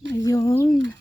Ayun.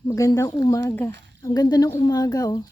Magandang umaga. Ang ganda ng umaga oh.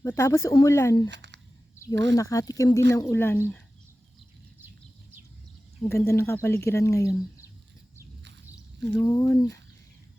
Matapos umulan. Yun, nakatikim din ng ulan. Ang ganda ng kapaligiran ngayon. Yun.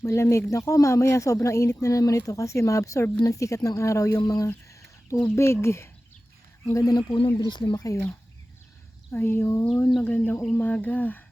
Malamig. Nako, mamaya sobrang init na naman ito kasi ma-absorb ng sikat ng araw yung mga tubig. Ang ganda ng puno, bilis lumaki oh. Ayun, magandang umaga.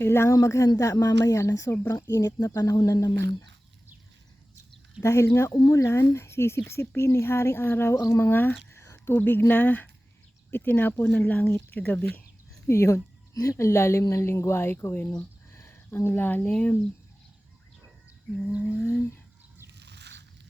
Kailangan maghanda mamaya ng sobrang init na panahon na naman. Dahil nga umulan, sisipsipin ni Haring Araw ang mga tubig na itinapon ng langit kagabi. Yun. Ang lalim ng lingwahe ko eh, no? Ang lalim. Yun.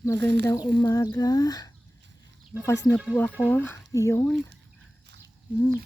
Magandang umaga. Bukas na po ako. Yun. Hmm.